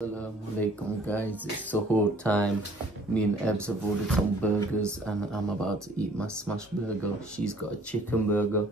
Assalamu alaikum guys, it's whole time. Me and Ebs have ordered some burgers and I'm about to eat my smash burger. She's got a chicken burger.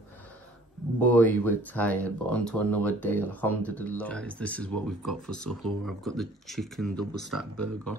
Boy, we're tired, but on to another day, alhamdulillah. Guys, this is what we've got for suhoor. I've got the chicken double stack burger.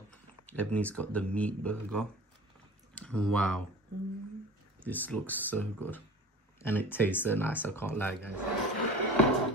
Ebony's got the meat burger. Wow, mm. this looks so good. And it tastes so nice, I can't lie guys.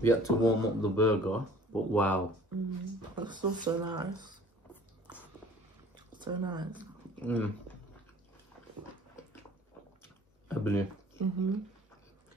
We had to warm up the burger but wow. Mm, that's still so nice. So nice. Mm. Ebony. Mm-hmm.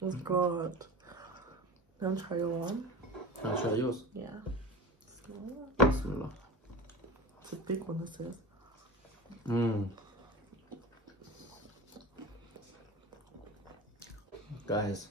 That's good. I try your one? Can I try yours? Yeah. Bismillah. It's a big one, this is. Mmm. Guys,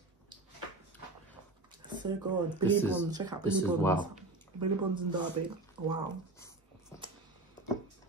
so good. Billy this Bonds, check out Billy Bonds. Wow. Billy Bonds and Derby. Wow.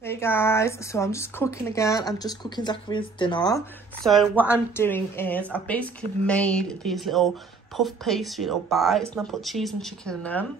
Hey guys, so I'm just cooking again. I'm just cooking Zacharia's dinner. So what I'm doing is I basically made these little puff pastry little bites and I put cheese and chicken in them.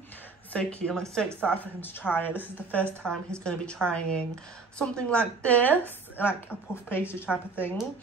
So cute. I'm like so excited for him to try it. This is the first time he's going to be trying something like this, like a puff pastry type of thing.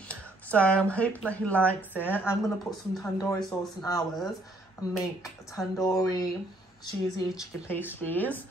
So I'm hoping that he likes it. I'm going to put some tandoori sauce in ours make tandoori cheesy chicken pastries.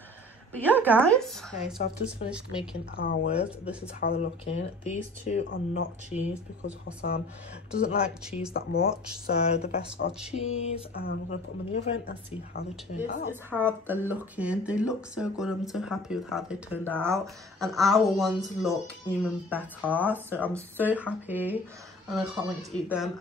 But yeah guys. Okay so i've just finished making ours. This is how they're looking. These two are not cheese because Hossam doesn't like cheese that much. So the best are cheese. And we're gonna put them in the oven and see how they turn this out. this is how they're looking. They look so good. I'm so happy with how they turned out. And our ones look even better. So i'm so happy. And i can't wait to eat them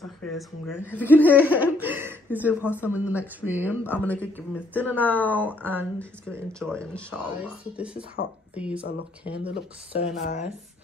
Zachary is hungry. If you can hear him, he's with Hossam in the next room. I'm gonna go give him his dinner now and he's gonna enjoy it, inshallah. So this is how these are looking. They look so nice.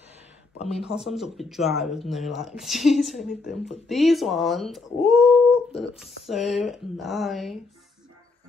But I mean, Hossam's look a bit dry with no like cheese or anything. But these ones, ooh, they look so nice.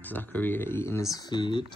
Zachariah eating his food.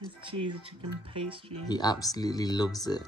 His cheesy chicken pastry. He absolutely loves it.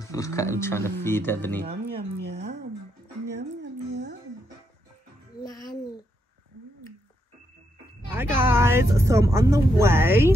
Look at him trying to feed Ebony. Yum, yum, yum. Guys, so I'm on the way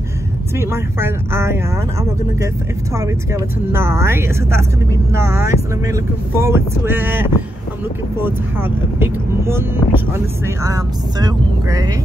to meet my friend Ayan and we're gonna go for iftari together tonight. So that's gonna be nice and I'm really looking forward to it. I'm looking forward to have a big munch. Honestly, I am so hungry.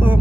But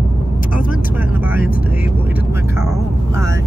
I was meant to wear an abaya today, but it didn't work out. Like,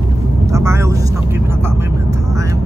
the abaya was just not giving at that moment in time.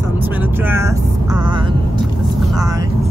So I'm just wearing a dress and this nice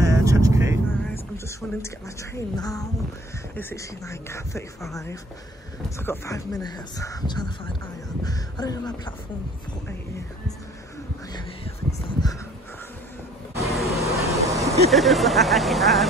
uh, church coat. Guys, I'm just running to get my train now. It's actually like 35. So I've got five minutes. I'm trying to find Ayan. I don't know my platform for eight years. Okay, I think it's done. Here's Ayan.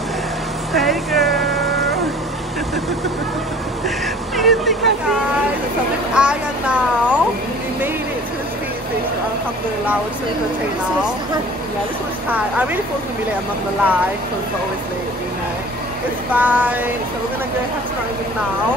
Hey girl. you think I guys? So with Ayan now. We made it to the street station. Alhamdulillah, we're sitting the train now. Yeah, this was time. I really thought it was gonna be late, I'm not gonna lie, because late. you know. It's fine. So we're gonna go head to Nottingham now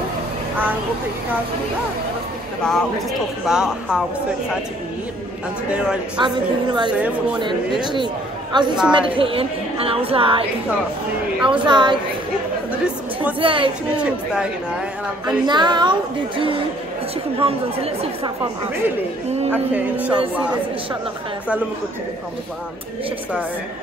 and we'll take you guys from there. I was thinking about, we just talking about how we're so excited to eat and today we're like I've been thinking about it this morning. Literally, I was literally like, meditating and I was like, I was like, there is some today, chips there, you know, and I'm And now they do the chicken parmesan, so let's see if it's that farmhouse. Really? Mm, okay, inshallah. Let's see, inshallah. Because I love a good chicken parmesan. So,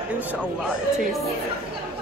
inshallah, it tastes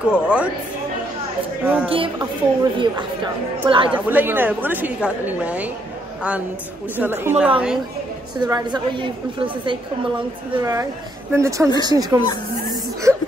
good. We'll give a full review after. Well, I definitely We'll let you know. We're going to show you guys anyway. And we'll you let come you know. along to the right. Is that what you influencers say? Come along to the right. Then the transaction comes.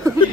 we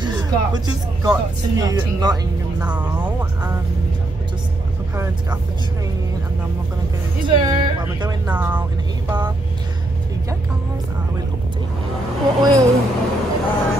just got, got to, to Nottingham. Nottingham now. And just preparing to get off the train. And then we're going to go to where we're going now in Uber. To get guys. Uh, we'll update. What oil? Uh,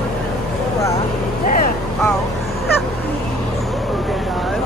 where? Oh. okay, guys.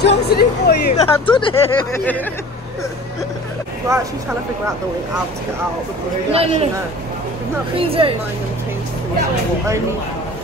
Do you want me to do it for you? I've done it. We're actually trying to figure out the way out to get out because we no, actually no, no. know. We've not Queen's Road. Yeah. Only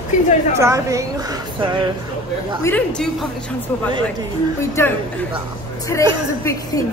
Queen's Road driving, so... Yeah. We don't do public transport, by the way. Do. We don't. do that. Today was a big thing.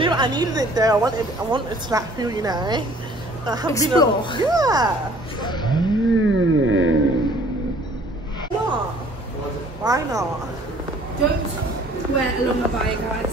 You know, I needed it there. I wanted, I wanted to like feel, you know. Explore. yeah. Mm. Why not? Don't wear a long abaya, guys.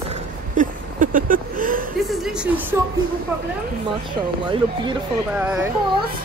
this is literally short people problem. Mashallah, you look beautiful there. Pause.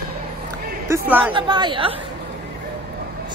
This Long light. abaya,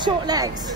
short legs.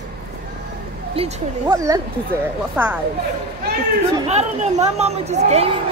Literally. What length is it? What size? I don't know, my mama just gave it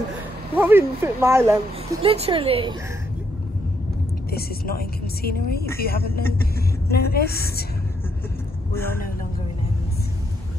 me. Probably fit my length. Literally. This is not Nottingham scenery, if you haven't no- noticed. We are no longer in ends.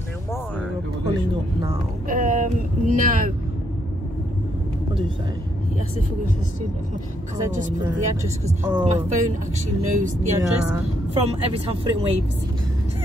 No more. We're pulling up now. Um, no. What do you say? He asked if we're going to the student because I just Oh, put the address because Oh. my phone actually knows the Yeah. address from every time I put it in Waze.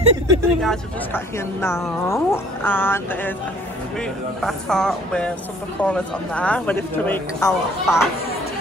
Guys, we've just got here now, and there is a fruit batter with some pakoras on there, ready to make our fast.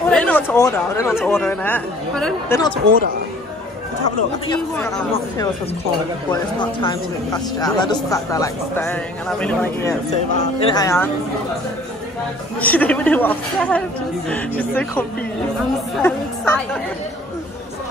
they don't know what to order. They don't know what to order in it. Pardon? They know what to order. Let's have a look. I think I'm not sure what it's called, but it's not time to make past yet. And I just sat there like staring, and I really want to eat it so bad. In it, Ayan. She didn't even know what I said. She's so confused. I'm so excited.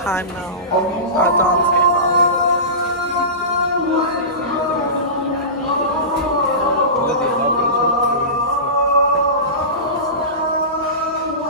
Time now. Game on.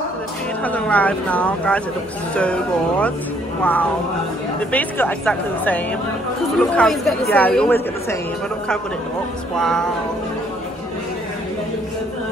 So the food has arrived now, guys. It looks so good. Wow. They basically exactly the same. But we always get the yeah, we same. always get the same. But look how good it looks. Wow.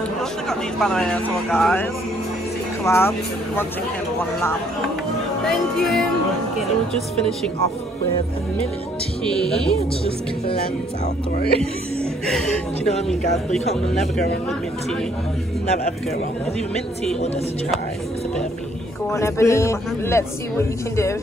We also got these bananas as well, guys. Seekh kebabs, one chicken one lamb. Thank you. So we're just finishing off with a minute tea to just cleanse our throat. Do you know what I mean, guys? But you can't never go wrong with mint tea. Never ever go wrong. It's either mint tea or just chai. It's a bit of me. Go on, Ebony. Let's see what you can do.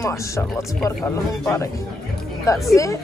MashaAllah, tabarakallah, mubarak. That's it.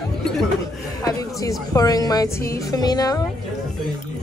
Habibti is pouring my tea for me now.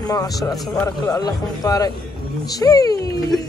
MashaAllah, tabarakallah, Allahu mubarak. Cheese.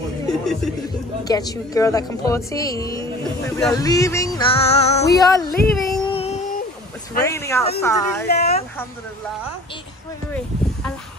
Get you girl that can pour tea. We are leaving now. We are leaving. It's raining outside. Alhamdulillah. Alhamdulillah.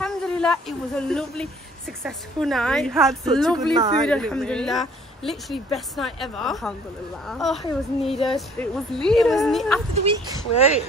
Alhamdulillah, it was a lovely, successful night. We had such a good lovely night, food. didn't we? Alhamdulillah, literally best night ever. Alhamdulillah. Oh, it was needed. It was needed. It was ne- after the week, Wait.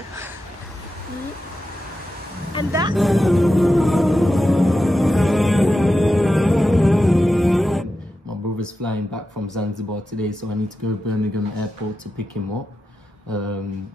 and that. My brother's flying back from Zanzibar today, so I need to go to Birmingham Airport to pick him up. Um,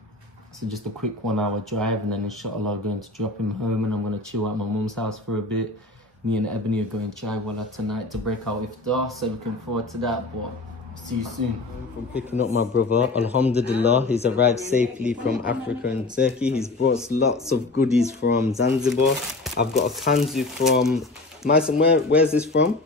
so just a quick one hour drive, and then inshallah I'm going to drop him home, and I'm going to chill at my mum's house for a bit. Me and Ebony are going to Chaiwala tonight to break out iftar, so looking forward to that. But see you soon. From picking up my brother, Alhamdulillah, he's arrived safely from Africa and Turkey. He's brought lots of goodies from Zanzibar. I've got a kanzu from. Mason, where where's this from?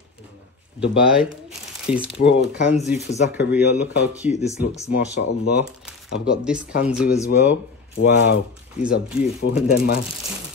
Dubai. He's brought kanzu for Zakaria. Look how cute this looks, mashallah. I've got this kanzu as well. Wow, these are beautiful. And then my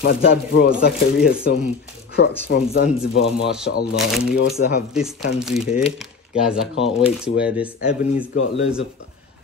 my dad brought Zakaria some crocs from Zanzibar, mashallah. And we also have this kanzu here. Guys, I can't wait to wear this. Ebony's got loads of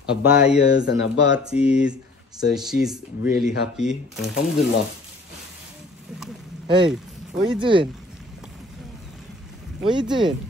abayas and abatis. So she's really happy. Alhamdulillah. Hey, what are you doing? What are you doing?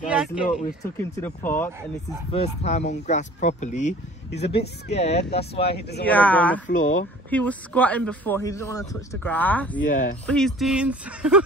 Guys, look, we've took him to the park and it's his first time on grass properly. He's a bit scared, that's why he doesn't want to go on the floor. He was squatting before. He didn't want to touch the grass. Yeah. But he's doing so. what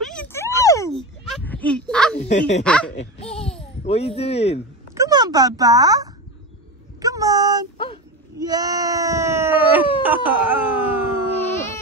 are you doing? What are you doing? Come on, Baba. Come on. Yay.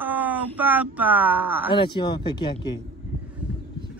Oh, Baba.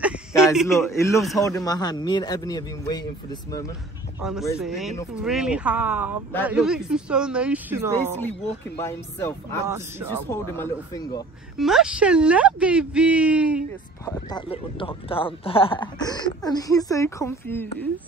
Guys, look, he loves holding my hand. Me and Ebony have been waiting for this moment. Honestly, big enough to really walk? have. That Like, it look, makes me so He's basically walking by himself. I'm just, he's just Mashallah. holding my little finger. Mashallah, baby. He spotted that little dog down there, and he's so confused.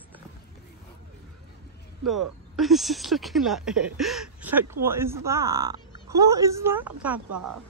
Look, he's just looking at it. It's like, what is that? What is that, Baba?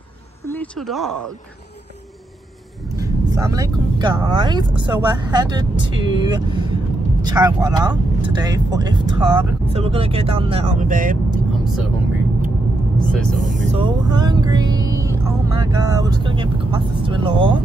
A little dog. Assalamu alaikum, guys. So we're headed to Chaiwala today for iftar. So we're gonna go down there, aren't we, babe? I'm so hungry. So, so hungry. So hungry. Oh my god. We're just gonna go pick up my sister-in-law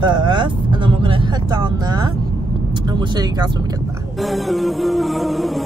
first and then we're gonna head down there and we'll show you guys when we get there.